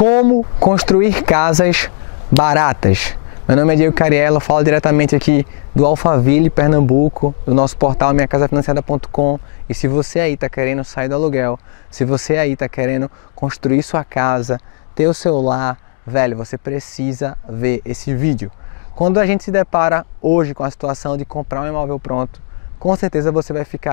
Como construir casas baratas. Meu nome é Diego Cariello, falo diretamente aqui do Alphaville, Pernambuco, do nosso portal minhacasafinanciada.com. E se você aí está querendo sair do aluguel, se você aí está querendo construir sua casa, ter o seu lar, velho, você precisa ver esse vídeo. Quando a gente se depara hoje com a situação de comprar um imóvel pronto, com certeza você vai ficar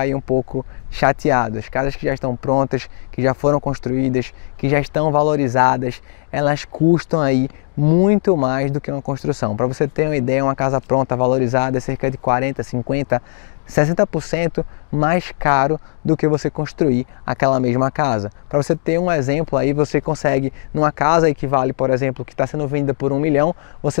aí um pouco chateado. As casas que já estão prontas, que já foram construídas, que já estão valorizadas, elas custam aí muito mais do que uma construção. Para você ter uma ideia, uma casa pronta, valorizada, é cerca de 40, 50, 60% mais caro do que você construir aquela mesma casa. Para você ter um exemplo aí, você consegue, numa casa que por exemplo, que está sendo vendida por um milhão, você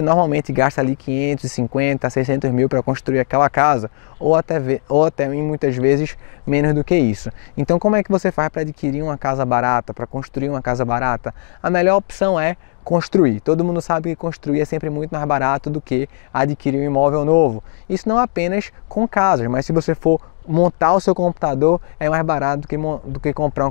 normalmente gasta ali 550, 600 mil para construir aquela casa, ou até, ou até muitas vezes menos do que isso. Então como é que você faz para adquirir uma casa barata, para construir uma casa barata? A melhor opção é construir. Todo mundo sabe que construir é sempre muito mais barato do que adquirir um imóvel novo. Isso não apenas com casas, mas se você for montar o seu computador é mais barato do que, do que comprar um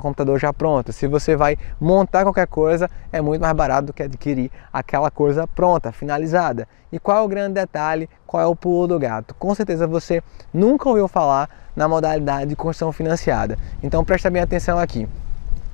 computador já pronto. Se você vai montar qualquer coisa, é muito mais barato do que adquirir aquela coisa pronta, finalizada. E qual é o grande detalhe? Qual é o pulo do gato? Com certeza você nunca ouviu falar na modalidade de construção financiada. Então presta bem atenção aqui.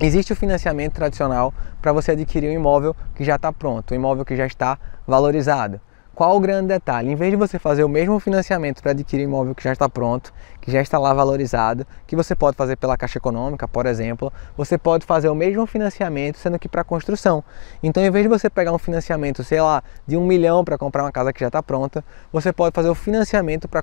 Existe o financiamento tradicional para você adquirir um imóvel que já está pronto, um imóvel que já está valorizado. Qual o grande detalhe? Em vez de você fazer o mesmo financiamento para adquirir imóvel que já está pronto, que já está lá valorizado, que você pode fazer pela Caixa Econômica, por exemplo, você pode fazer o mesmo financiamento, sendo que para construção. Então, em vez de você pegar um financiamento, sei lá, de um milhão para comprar uma casa que já está pronta, você pode fazer o financiamento para a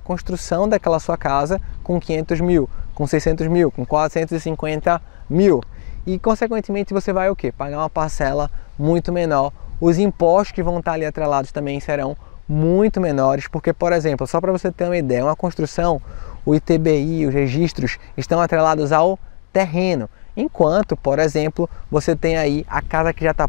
construção daquela sua casa com 500 mil, com 600 mil, com 450 mil e consequentemente você vai o que? Pagar uma parcela muito menor. Os impostos que vão estar ali atrelados também serão muito menores, porque, por exemplo, só para você ter uma ideia, uma construção, o ITBI, os registros estão atrelados ao terreno. Enquanto, por exemplo, você tem aí a casa que já está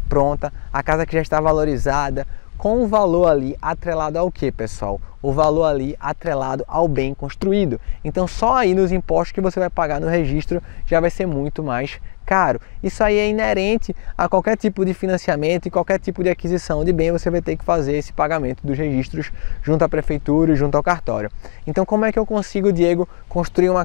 pronta, a casa que já está valorizada, com o valor ali atrelado ao que, pessoal? O valor ali atrelado ao bem construído. Então, só aí nos impostos que você vai pagar no registro já vai ser muito mais caro. Isso aí é inerente a qualquer tipo de financiamento e qualquer tipo de aquisição de bem, você vai ter que fazer esse pagamento dos registros junto à prefeitura e junto ao cartório. Então, como é que eu consigo, Diego, construir uma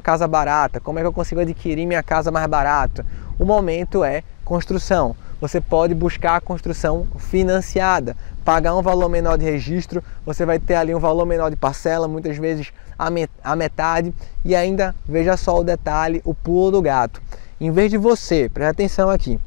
casa barata? Como é que eu consigo adquirir minha casa mais barata? O momento é construção. Você pode buscar a construção financiada pagar um valor menor de registro, você vai ter ali um valor menor de parcela, muitas vezes a metade, e ainda veja só o detalhe, o pulo do gato. Em vez de você, presta atenção aqui,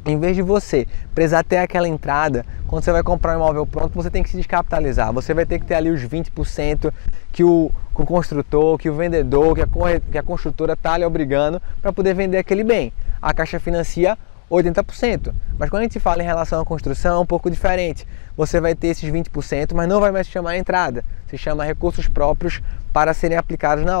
em vez de você precisar ter aquela entrada, quando você vai comprar um imóvel pronto, você tem que se descapitalizar. Você vai ter que ter ali os 20% que o, que o construtor, que o vendedor, que a, que a construtora está lhe obrigando para poder vender aquele bem. A Caixa financia 80%. Mas quando a gente fala em relação à construção, é um pouco diferente. Você vai ter esses 20%, mas não vai mais se chamar entrada. Se chama recursos próprios para serem aplicados na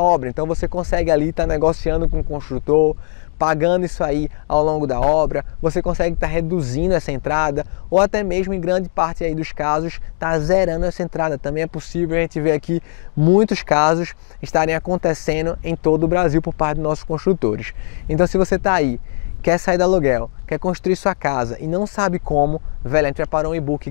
obra. Então você consegue ali estar tá negociando com o construtor, pagando isso aí ao longo da obra, você consegue estar tá reduzindo essa entrada ou até mesmo em grande parte aí dos casos tá zerando essa entrada. Também é possível a gente ver aqui muitos casos estarem acontecendo em todo o Brasil por parte dos nossos construtores. Então se você está aí quer sair do aluguel, quer construir sua casa e não sabe como, velho, a gente preparou um e-book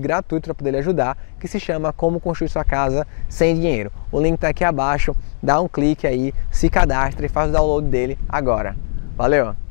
gratuito para poder lhe ajudar, que se chama Como Construir Sua Casa Sem Dinheiro. O link está aqui abaixo, dá um clique aí, se cadastra e faz o download dele agora. Valeu!